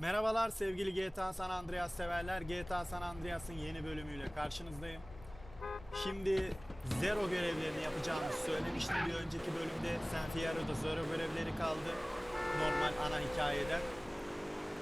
Merhabalar sevgili GTA San Andreas severler. GTA San Andreas'ın yeni bölümüyle karşınızdayım. Şimdi Zero görevlerini yapacağımızı söylemiştim bir önceki bölümde. San Fierro'da Zero görevleri kaldı. Normal ana hikayeden.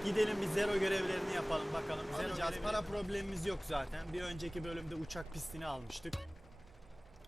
Gidelim bir Zero görevlerini yapalım bakalım. Alacağız. Para problemimiz yok zaten. Bir önceki bölümde uçak pistini almıştık.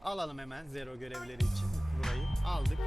Alalım hemen Zero görevleri için burayı. Aldık.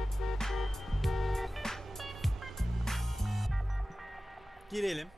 Girelim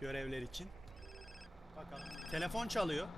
görevler için. Bakalım. Telefon çalıyor.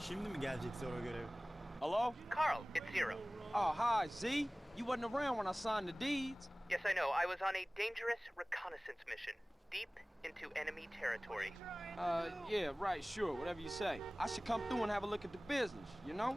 Şimdi mi gelecek Zero görevi? Hello? Carl, it's Zero. Oh, hi, Z. You wasn't around when I signed the deeds. Yes, I know. I was on a dangerous reconnaissance mission, deep into enemy territory. Uh, yeah, right, sure, whatever you say. I should come through and have a look at the business, you know?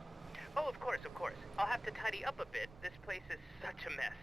Oh, of course, of course. I'll have to tidy up a bit. This place is such a mess.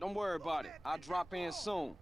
Don't worry about it. I'll drop in soon.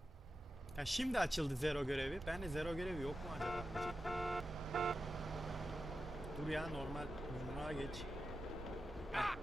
Ya şimdi açıldı Zero görevi. Ben de Zero görevi yok mu acaba? Dur ya normal yumruğa geç. Heh.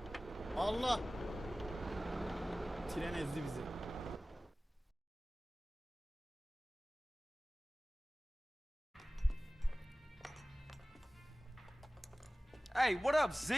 Allah! Tren ezdi bizi. Hey, what up, Z?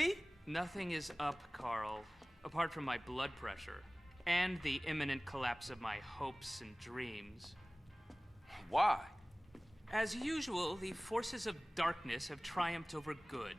Nothing is up, Carl, apart from my blood pressure and the imminent collapse of my hopes and dreams. Why? As usual, the forces of darkness have triumphed over good.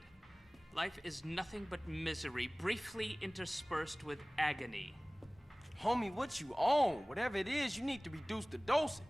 Life is nothing but misery, briefly interspersed with agony. Homie, what you on? Whatever it is, you need to reduce the dosage.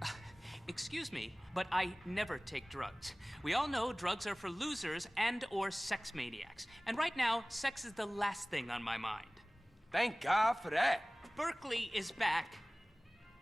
Excuse me, but I never take drugs. We all know drugs are for losers and or sex maniacs. And right now, sex is the last thing on my mind. Thank God for that. Berkeley is back.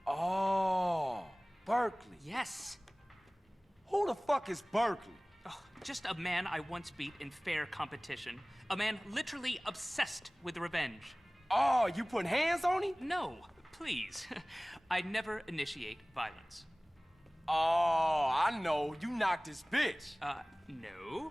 Oh, Berkeley. Yes. Who the fuck is Berkeley? Oh, just a man I once beat in fair competition. A man literally obsessed with revenge. Oh, you putting hands on him? No, please. I never initiate violence. Oh, I know. You knocked this bitch. Uh, no.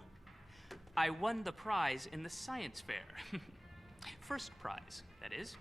I won the prize in the science fair. First prize, that is.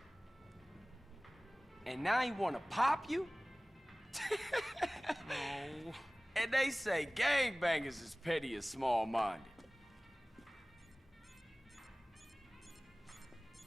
And now he wanna pop you? Oh. And they say gangbangers is petty and small-minded.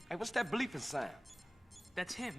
Hey, what's that bleeping sound? That's him.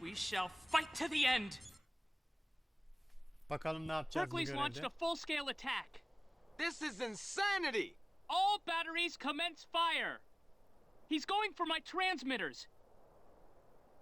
We shall fight to the end. Bakalım ne yapacağız bu Berkeley's launched a full-scale attack. This is insanity! All batteries commence fire. He's going for my transmitters.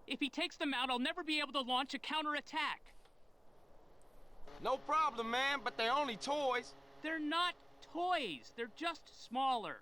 If he takes them out, I'll never be able to launch a counterattack. No problem, man, but they're only toys. They're not toys. They're just smaller.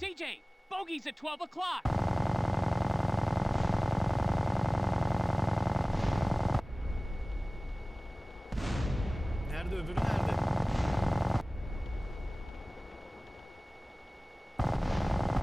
CJ, bogey's at 12 o'clock. Nerede öbürü nerede?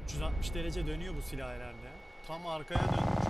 ...360 derece dönüyor bu silah herhalde. Tam arkaya dönmüş.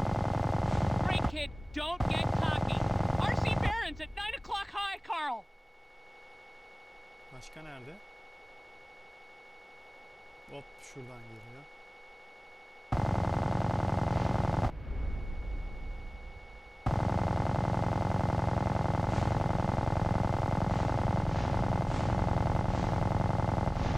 Great kid, don't get Barron's at 9 o'clock high, Carl. Başka nerede? Hop şuradan geliyor.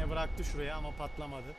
Tane bıraktı şuraya ama patlamadı.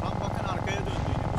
Tam bakın arkaya döndü.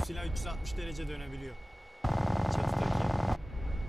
Bu silah 360 derece dönebiliyor. Çatıdaki.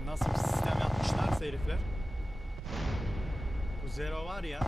Nasıl bir sistem yapmışlarsa herifler. Bu Zero var ya.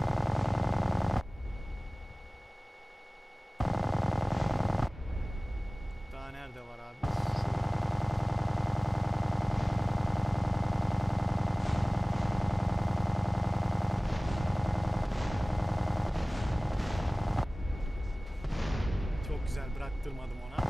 çaktırmadım ona.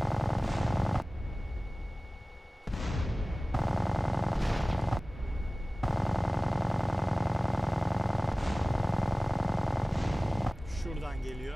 Şuradan geliyor.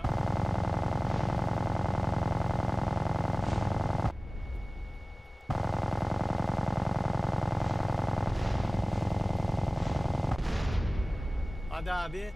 Hadi abi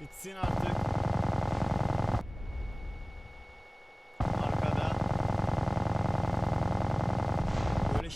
bitsin artık.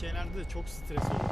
Şeylerde de çok stres ben.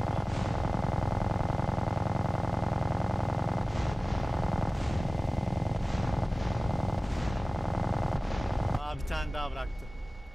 Aa bir tane daha bıraktı.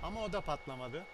Ama o da patlamadı.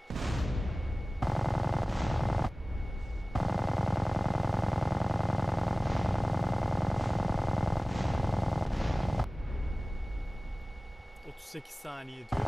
...38 saniye diyor.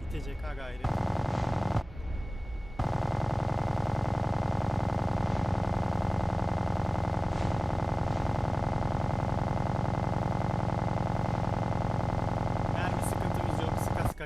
Bitecek ha gayret.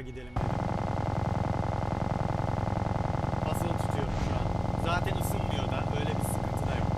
Gidelim. Basılı tutuyorum şu an. Zaten ısınmıyor da. Öyle bir sıkıntı da yok.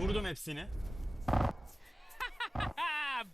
Vurdum hepsini.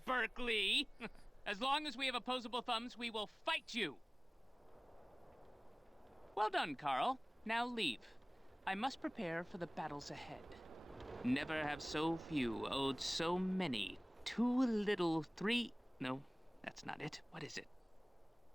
Berkeley! As long as we have opposable thumbs, we will fight you! Well done, Carl. Now leave. I must prepare for the battles ahead. Never have so few owed so many. Too little, three. No, that's not it. What is it?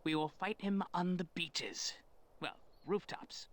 We will fight him on the beaches. Well, rooftops.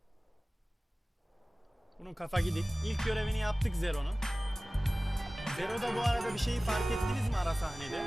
Bunun kafa gidik. İlk görevini yaptık Zero'nun. Zero'da bu arada bir şeyi fark ettiniz mi ara sahnede?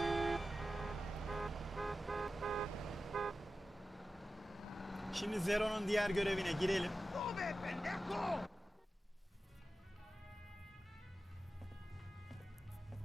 Şimdi Zero'nun diğer görevine girelim.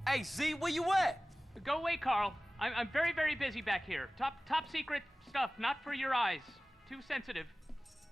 Hey, Z, where you at? Go away, Carl. I'm, I'm very, very busy back here. Top, top secret stuff, not for your eyes. Too sensitive.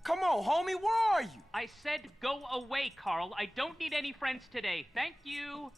Come on, homie, where are you? I said go away, Carl. I don't need any friends today. Thank you.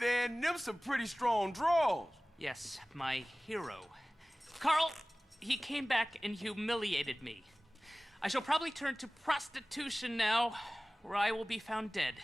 Man, them some pretty strong draws. Yes, my hero. Carl, he came back and humiliated me. I shall probably turn to prostitution now, where I will be found dead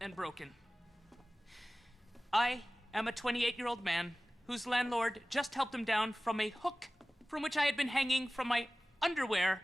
and broken. I am a 28 year old man whose landlord just helped him down from a hook from which I had been hanging from my underwear,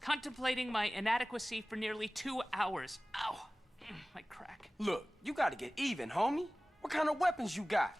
contemplating my inadequacy for nearly two hours. Ow! My crack. Look, you gotta get even, homie. What kind of weapons you got?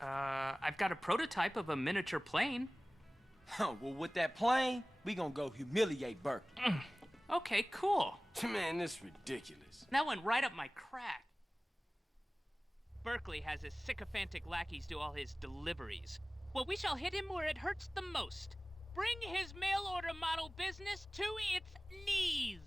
Uh, I've got a prototype of a miniature plane. Huh, well, with that plane, we gonna go humiliate Berkeley. Okay, cool. Man, this ridiculous. That went right up my crack. Berkeley has his sycophantic lackeys do all his deliveries. Well, we shall hit him where it hurts the most. Bring his mail order model business to its knees.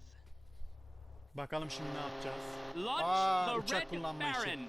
Bakalım şimdi ne yapacağız? Launch Aa, the Red kullanma işi.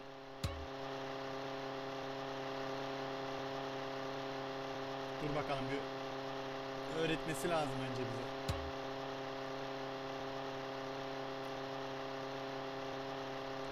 Dur bakalım bir öğretmesi lazım önce bize.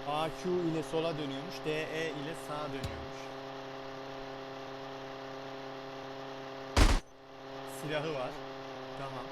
AQ ile sola dönüyormuş, DE ile sağa dönüyormuş. Silahı var. Tamam.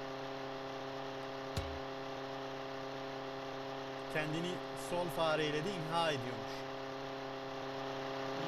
Kendini sol fareyle de imha ediyormuş.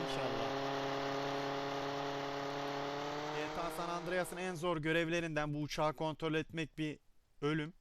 İnşallah. GTA San Andreas'ın en zor görevlerinden bu uçağı kontrol etmek bir ölüm.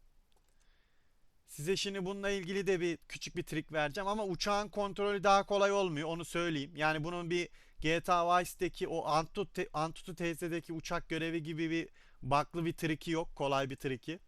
Size şimdi bununla ilgili de bir küçük bir trik vereceğim ama uçağın kontrolü daha kolay olmuyor onu söyleyeyim. Yani bunun bir GTA Vice'deki o Antutu, Antutu TS'deki uçak görevi gibi bir baklı bir triki yok. Kolay bir triki.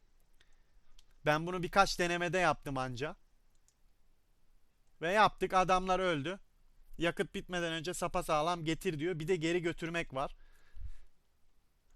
Ben bunu birkaç denemede yaptım anca. Ve yaptık adamlar öldü. Yakıt bitmeden önce sapasağlam getir diyor. Bir de geri götürmek var.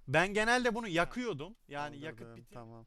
Ben genelde bunu yakıyordum. Yani yakıt Kaldırdım, bitti. Tamam.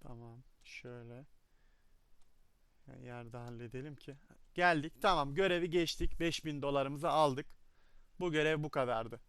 Tamam. Şöyle. Yerde halledelim ki. Geldik. Tamam görevi geçtik. 5000 dolarımızı aldık. Bu görev bu kadardı.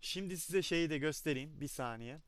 Şimdi size şeyi de göstereyim. Bir saniye.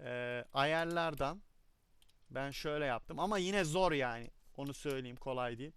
Ee, ayarlardan ben şöyle yaptım ama yine zor yani. Onu söyleyeyim kolay değil.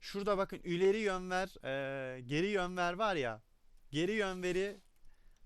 Şurada bakın ileri yön ver, eee, geri yön ver var ya. Geri yön veri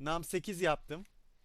nam 8 yaptım.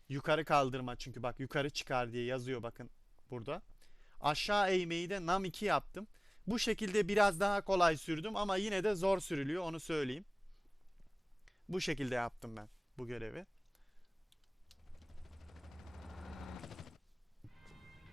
Yukarı kaldırma çünkü bak yukarı çıkar diye yazıyor bakın burada. Aşağı eğmeyi de nam 2 yaptım. Bu şekilde biraz daha kolay sürdüm ama yine de zor sürülüyor onu söyleyeyim. Bu şekilde yaptım ben bu görevi.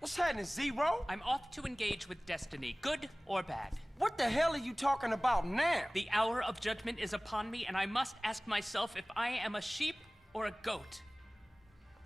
What's happening, Zero? I'm off to engage with destiny, good or bad. What the hell are you talking about now? The hour of judgment is upon me, and I must ask myself if I am a sheep or a goat.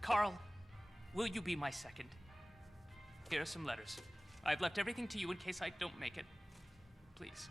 Carl, will you be my second? Here are some letters. I've left everything to you in case I don't make it. Please.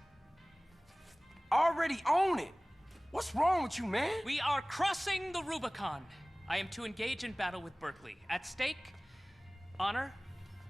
Already own it. What's wrong with you, man? We are crossing the Rubicon. I am to engage in battle with Berkeley. At stake, honor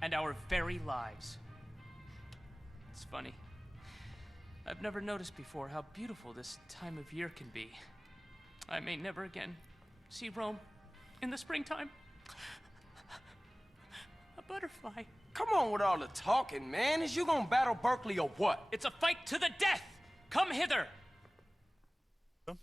and our very lives. It's funny. I've never noticed before how beautiful this time of year can be. I may never again see Rome in the springtime. A butterfly. Come on with all the talking, man. Is you gonna battle Berkeley or what? It's a fight to the death. Come hither.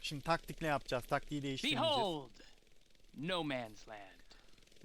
Şimdi taktikle yapacağız. Taktiği değiştirmeyeceğiz. Behold, no man's land.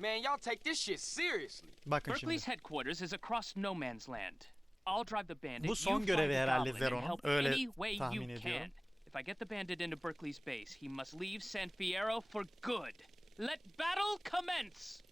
Man, y'all take this shit seriously. Bakın şimdi. Berkeley's headquarters is across no man's land. I'll drive the bandit. Bu son find görevi herhalde Zero'nun. help Öyle any way tahmin you ediyorum. can. If I get the bandit into Berkeley's base, he must leave San Fierro for good. Let battle commence!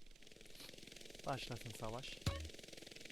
Başlasın savaş.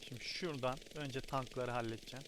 Şimdi şuradan önce tankları halledeceğim.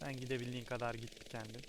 Sen gidebildiğin kadar git kendin.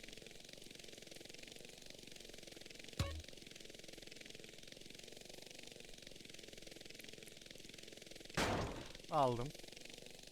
Aldım.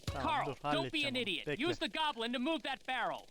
Tamam Carl, dur don't be an onu. idiot. Bekle. Use the goblin to move that barrel.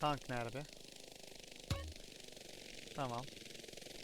Tank nerede? Tamam.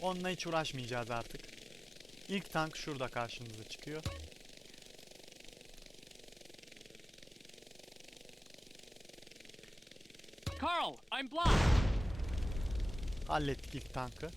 Onunla hiç uğraşmayacağız artık. İlk tank şurada karşımıza çıkıyor. Carl, I'm blocked. Hallettik ilk tankı.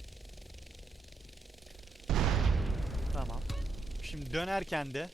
Şimdi dönerken de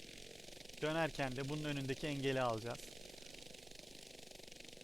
dönerken de bunun önündeki engeli alacağız.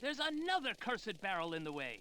There's another cursed barrel in the way.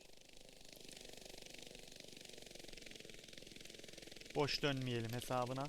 Boş dönmeyelim hesabına.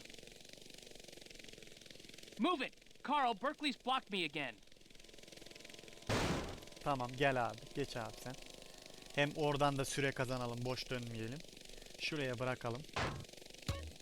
Move it! Carl, Berkeley's blocked me again. Tamam gel abi. Geç abi sen. Hem oradan da süre kazanalım. Boş dönmeyelim. Şuraya bırakalım.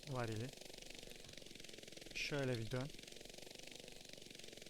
Varili. Şöyle bir dön.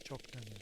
Çok döndüm.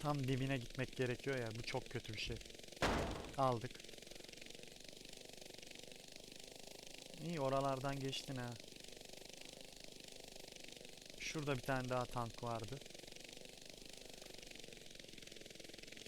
Tam dibine gitmek gerekiyor ya. Bu çok kötü bir şey. Aldık. İyi oralardan geçtin ha. Şurada bir tane daha tank vardı.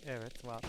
Evet var.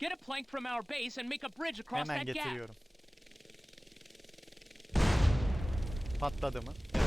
Get a plank from our base and make a bridge across Hemen that gap. getiriyorum. Patladı mı? Evet.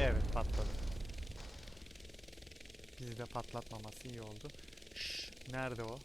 Evet patladı. Bizi de patlatmaması iyi oldu. Şşş, nerede o?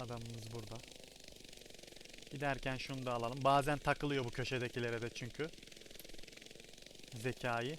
Adamımız burada. Giderken şunu da alalım. Bazen takılıyor bu köşedekilere de çünkü. Zekayı.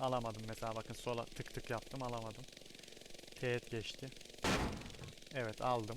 Alamadım mesela bakın sola tık tık yaptım alamadım. Teğet geçti. Evet aldım.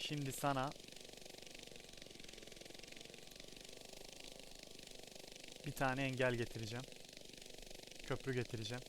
Şimdi sana bir tane engel getireceğim. Köprü getireceğim.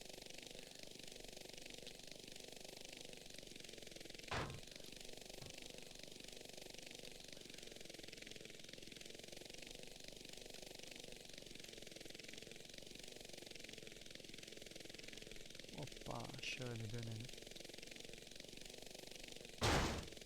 Hoppa şöyle dönelim.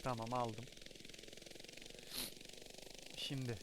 Tamam aldım. Şimdi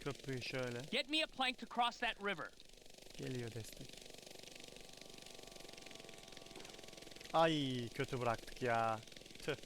köprüyü şöyle Get me a plank to cross that river. geliyor destek. Ay kötü bıraktık ya. Tüh.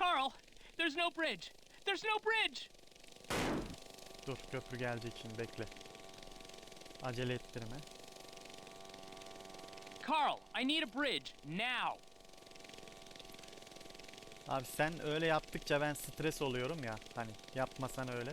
Carl, there's no bridge. There's no bridge. Dur köprü gelecek şimdi bekle. Acele ettirme. Carl, I need a bridge now. Abi sen öyle yaptıkça ben stres oluyorum ya. Hani yapmasan öyle.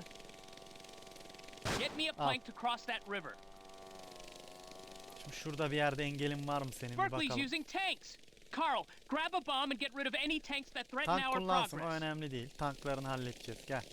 Get me a plank to cross that river. Şimdi şurada bir yerde engelin var mı senin bir bakalım. using tanks. Carl, grab a bomb and get rid of any tanks that threaten Tank our kullansın o progress. önemli değil. Tanklarını halledeceğiz. Gel.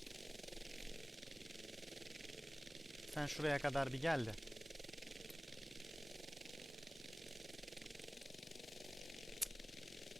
Sen şuraya kadar bir gel de.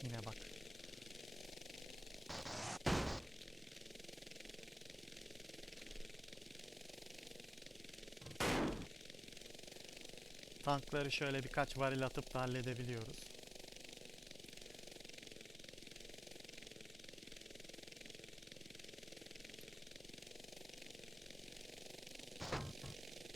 Yine bak. Tankları şöyle birkaç varil atıp da halledebiliyoruz.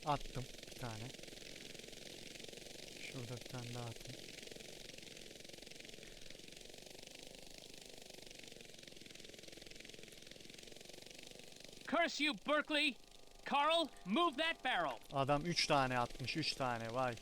Attım bir tane. Şurada bir tane daha atayım. Curse you, Berkeley! Carl, move that barrel. Adam 3 tane atmış 3 tane vay.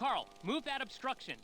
Carl, move that obstruction.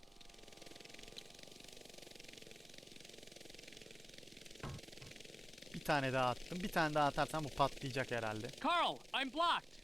Bir tane daha attım. Bir tane daha atarsam bu patlayacak herhalde. Carl, I'm blocked.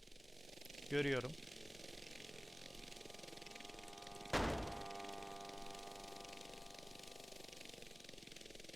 Görüyorum.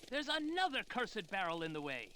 There's another cursed barrel in the way.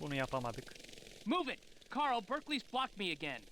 Bunu yapamadık. Move it! Carl, Berkeley's blocked me again.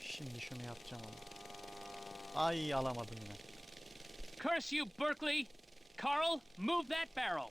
Şimdi şunu yapacağım ama. Ay alamadım yine. Curse you, Berkeley! Carl, move that barrel.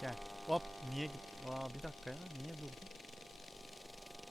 Gel. Hop niye git? Aa bir dakika ya niye durdu?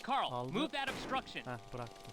Carl, Aldı. move that obstruction. Heh bıraktı.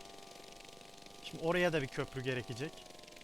Şimdi oraya da bir köprü gerekecek.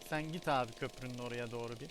Sen git abi köprünün oraya doğru bir.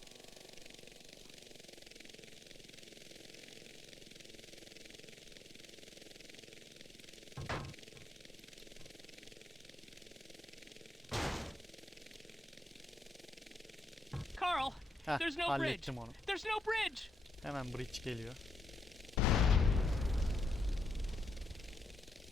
Carl, Heh, there's no bridge. onu. There's no bridge. Hemen bridge geliyor.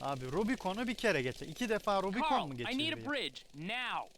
Abi Rubicon'u bir kere geçe. İki defa Rubicon Carl, mu I need a bridge now.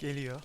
Geliyor.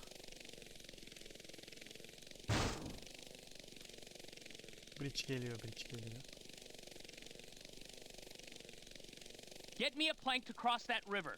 Bridge geliyor, bridge geliyor. Get me a plank to cross that river.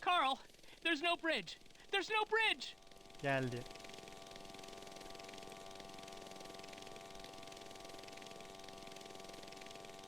Carl, there's no bridge. There's no bridge. Geldi.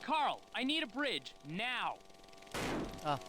Carl, I need a bridge now. Ah.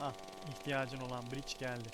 Ah, ihtiyacın olan bridge geldi.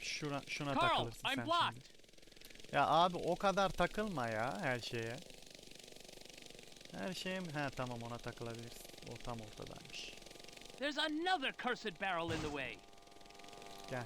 Şuna, şuna Carl, takılırsın I'm sen blocked. şimdi. Ya abi o kadar takılma ya her şeye. Her şeye mi? He tamam ona takılabilirsin. O tam ortadaymış. There's another cursed barrel in the way. Gel.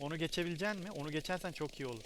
Onu geçebilecek mi? Onu geçersen çok iyi olur.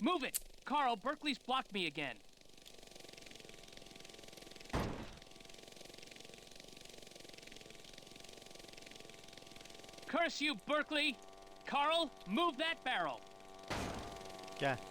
Move it. Carl, Berkeley's blocked me again. Curse you, Berkeley! Carl, move that barrel. Gel.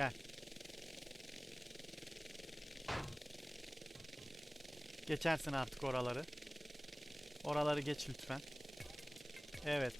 Gel. Geçersin artık oraları. Oraları geç lütfen. Evet.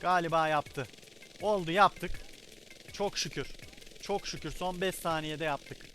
Galiba yaptı. Oldu yaptık. Çok şükür. Çok şükür son 5 saniyede yaptık.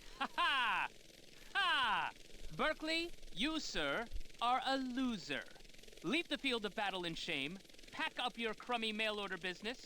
Berkeley, you, sir, are a loser. Leave the field of battle in shame, pack up your crummy mail order business,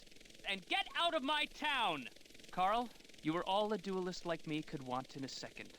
and get out of my town! Carl, you are all a duelist like me could want in a second.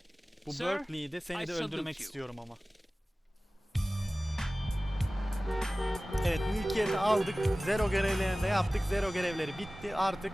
Bu Sir, Berkeley'de seni I de salute öldürmek you. istiyorum ama. Evet mülkiyeti aldık. Zero görevlerini de yaptık. Zero görevleri bitti. Artık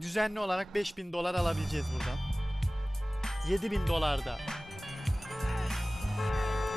düzenli olarak 5000 dolar alabileceğiz buradan. 7000 dolarda.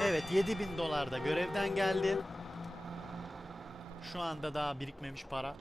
Evet 7000 dolarda görevden geldi. Şu anda daha birikmemiş para.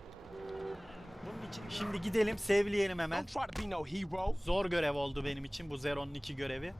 Şimdi gidelim sevleyelim hemen. Zor görev oldu benim için bu Zero'nun iki görevi.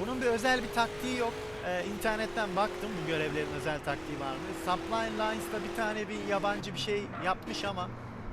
Bunun bir özel bir taktiği yok. Ee, internetten baktım bu görevlerin özel taktiği var mı? Supply Lines'da bir tane bir yabancı bir şey yapmış ama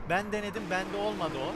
ben denedim bende olmadı o.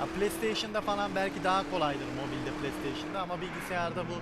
Ya PlayStation'da falan belki daha kolaydır mobilde PlayStation'da ama bilgisayarda bu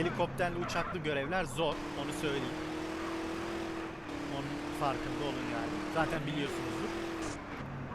helikopterli uçaklı görevler zor onu söyleyeyim. Onun farkında olun yani. Zaten biliyorsunuzdur.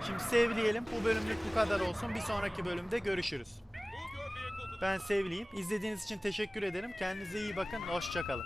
Şimdi sevleyelim. Bu bölümlük bu kadar olsun. Bir sonraki bölümde görüşürüz. Ben sevliyim. İzlediğiniz için teşekkür ederim. Kendinize iyi bakın. Hoşçakalın.